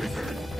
Game!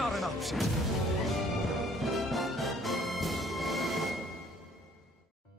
not an option.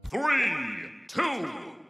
Three, two,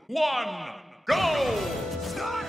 one, go! Start!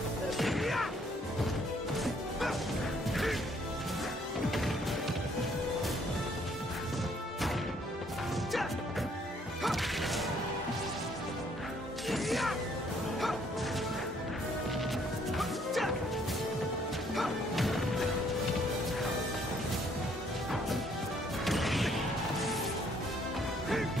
Peace.